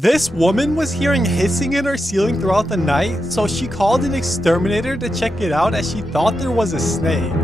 This woman was hearing hissing in her ceiling throughout the night, so she called an exterminator to check it out as she thought there was a snake.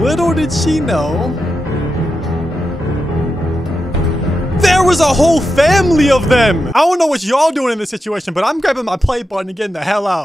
Little did she know, there was a whole family of them! I don't know what y'all doing in this situation, but I'm grabbing my play button and getting the hell out.